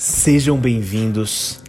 Sejam bem-vindos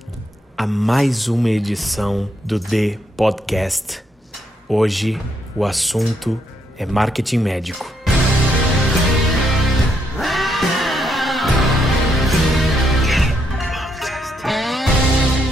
a mais uma edição do The Podcast. Hoje o assunto é marketing médico.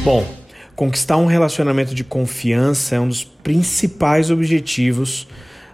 Bom, conquistar um relacionamento de confiança é um dos principais objetivos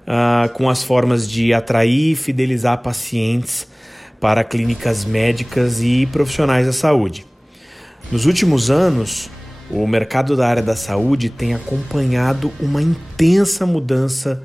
uh, com as formas de atrair e fidelizar pacientes para clínicas médicas e profissionais da saúde. Nos últimos anos, o mercado da área da saúde tem acompanhado uma intensa mudança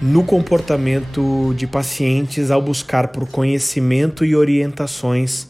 no comportamento de pacientes ao buscar por conhecimento e orientações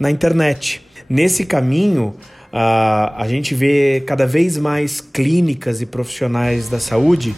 na internet. Nesse caminho, a gente vê cada vez mais clínicas e profissionais da saúde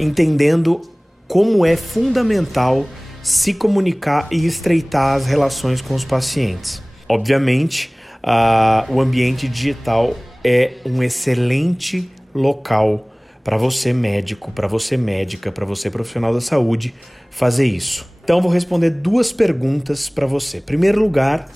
entendendo como é fundamental se comunicar e estreitar as relações com os pacientes. Obviamente, uh, o ambiente digital é um excelente local para você médico, para você médica, para você profissional da saúde fazer isso. Então vou responder duas perguntas para você. Em primeiro lugar,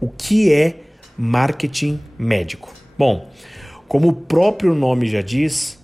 o que é marketing médico? Bom, como o próprio nome já diz,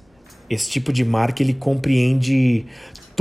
esse tipo de marca ele compreende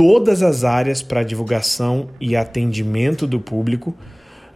todas as áreas para divulgação e atendimento do público,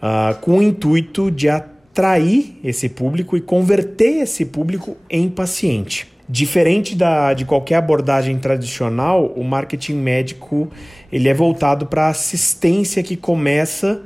uh, com o intuito de atrair esse público e converter esse público em paciente. Diferente da, de qualquer abordagem tradicional, o marketing médico ele é voltado para a assistência que começa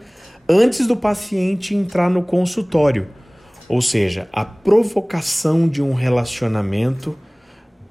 antes do paciente entrar no consultório, ou seja, a provocação de um relacionamento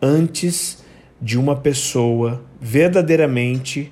antes de uma pessoa verdadeiramente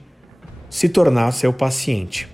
se tornar seu paciente.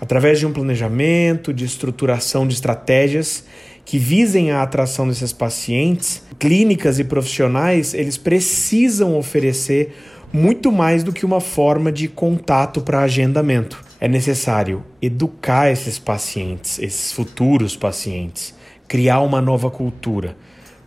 Através de um planejamento, de estruturação de estratégias que visem a atração desses pacientes, clínicas e profissionais, eles precisam oferecer muito mais do que uma forma de contato para agendamento. É necessário educar esses pacientes, esses futuros pacientes, criar uma nova cultura.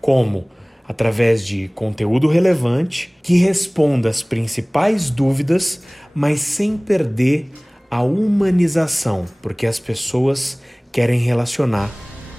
Como? Através de conteúdo relevante que responda às principais dúvidas, mas sem perder a humanização, porque as pessoas querem relacionar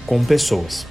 com pessoas.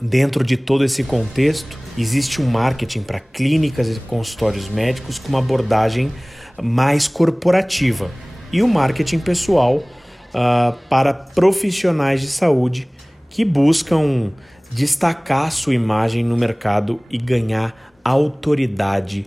Dentro de todo esse contexto, existe um marketing para clínicas e consultórios médicos com uma abordagem mais corporativa e o marketing pessoal uh, para profissionais de saúde que buscam destacar sua imagem no mercado e ganhar autoridade,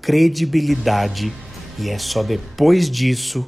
credibilidade, e é só depois disso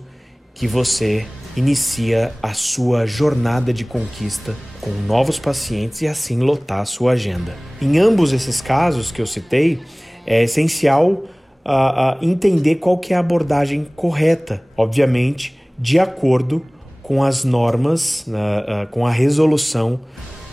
que você inicia a sua jornada de conquista com novos pacientes e assim lotar a sua agenda. Em ambos esses casos que eu citei, é essencial uh, uh, entender qual que é a abordagem correta, obviamente de acordo com as normas, uh, com a resolução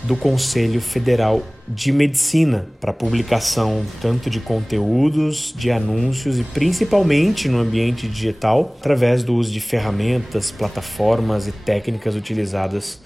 do Conselho Federal de Medicina para publicação tanto de conteúdos, de anúncios e principalmente no ambiente digital, através do uso de ferramentas, plataformas e técnicas utilizadas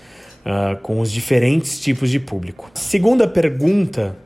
uh, com os diferentes tipos de público. Segunda pergunta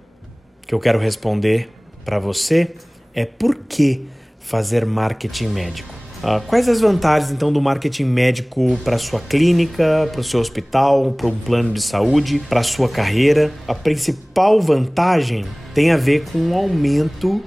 que eu quero responder para você é por que fazer marketing médico? Uh, quais as vantagens então do marketing médico para sua clínica, para o seu hospital, para um plano de saúde, para sua carreira? A principal vantagem tem a ver com o aumento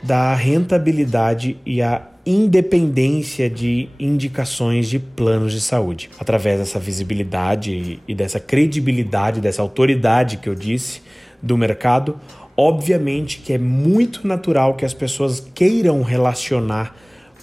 da rentabilidade e a independência de indicações de planos de saúde. Através dessa visibilidade e dessa credibilidade, dessa autoridade que eu disse do mercado, obviamente que é muito natural que as pessoas queiram relacionar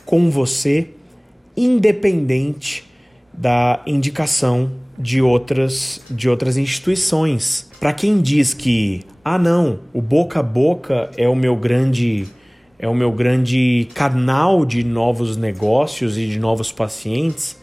com você, independente da indicação de outras de outras instituições. Para quem diz que ah não, o boca a boca é o meu grande é o meu grande canal de novos negócios e de novos pacientes,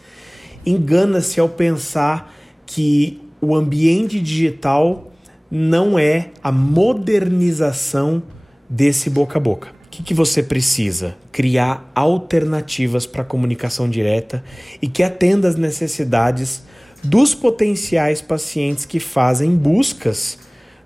engana-se ao pensar que o ambiente digital não é a modernização desse boca a boca que, que você precisa? Criar alternativas para comunicação direta e que atenda às necessidades dos potenciais pacientes que fazem buscas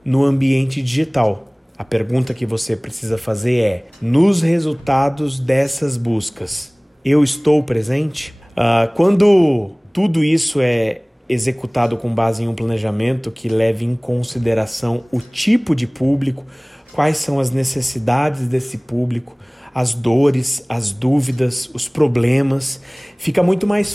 no ambiente digital. A pergunta que você precisa fazer é: nos resultados dessas buscas, eu estou presente? Uh, quando tudo isso é executado com base em um planejamento que leve em consideração o tipo de público, quais são as necessidades desse público, as dores, as dúvidas, os problemas, fica muito mais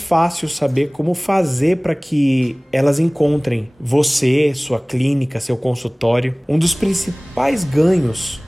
fácil saber como fazer para que elas encontrem você, sua clínica, seu consultório. Um dos principais ganhos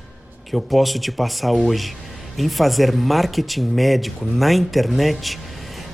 que eu posso te passar hoje em fazer marketing médico na internet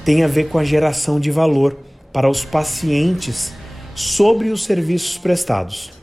tem a ver com a geração de valor para os pacientes sobre os serviços prestados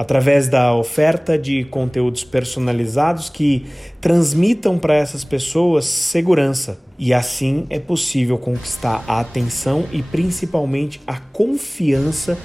através da oferta de conteúdos personalizados que transmitam para essas pessoas segurança. E assim é possível conquistar a atenção e principalmente a confiança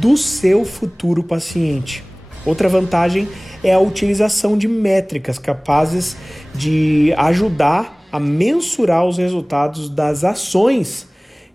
do seu futuro paciente. Outra vantagem é a utilização de métricas capazes de ajudar a mensurar os resultados das ações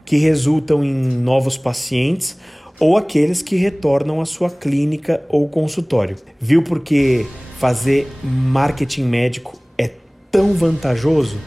que resultam em novos pacientes ou aqueles que retornam à sua clínica ou consultório. Viu porque fazer marketing médico é tão vantajoso?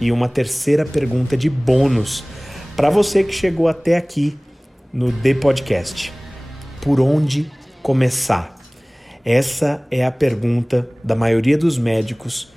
E uma terceira pergunta de bônus para você que chegou até aqui no The Podcast. Por onde começar? Essa é a pergunta da maioria dos médicos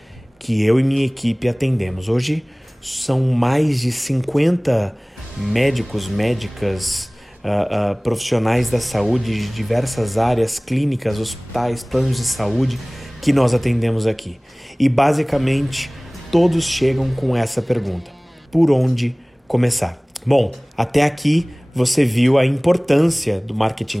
que eu e minha equipe atendemos. Hoje são mais de 50 médicos, médicas, uh, uh, profissionais da saúde de diversas áreas, clínicas, hospitais, planos de saúde que nós atendemos aqui. E basicamente todos chegam com essa pergunta: por onde começar? Bom, até aqui você viu a importância do marketing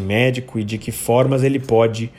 médico e de que formas ele pode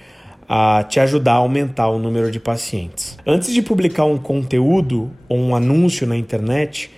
uh, te ajudar a aumentar o número de pacientes. Antes de publicar um conteúdo ou um anúncio na internet,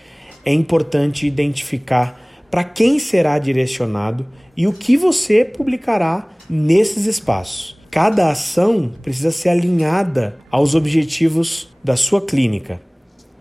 é importante identificar para quem será direcionado e o que você publicará nesses espaços. Cada ação precisa ser alinhada aos objetivos da sua clínica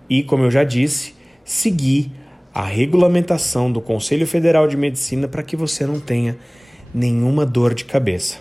e, como eu já disse, seguir a regulamentação do Conselho Federal de Medicina para que você não tenha nenhuma dor de cabeça.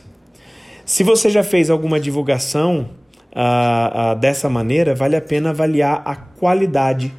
Se você já fez alguma divulgação uh, uh, dessa maneira, vale a pena avaliar a qualidade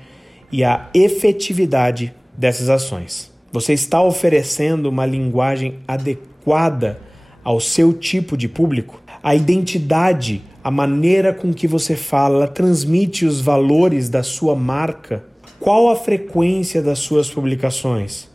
e a efetividade dessas ações. Você está oferecendo uma linguagem adequada ao seu tipo de público? A identidade, a maneira com que você fala, transmite os valores da sua marca? Qual a frequência das suas publicações?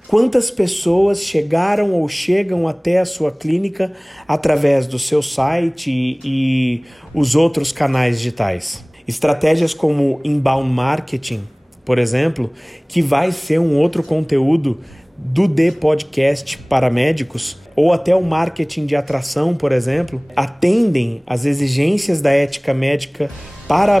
Quantas pessoas chegaram ou chegam até a sua clínica através do seu site e, e os outros canais digitais? Estratégias como inbound marketing por exemplo, que vai ser um outro conteúdo do D Podcast para médicos, ou até o marketing de atração, por exemplo, atendem às exigências da ética médica para a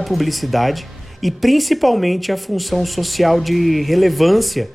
publicidade e principalmente a função social de relevância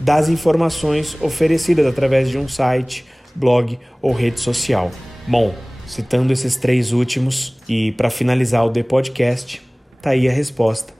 das informações oferecidas através de um site, blog ou rede social. Bom, citando esses três últimos e para finalizar o The Podcast, tá aí a resposta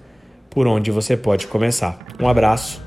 por onde você pode começar. Um abraço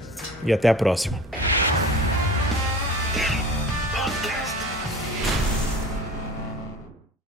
e até a próxima.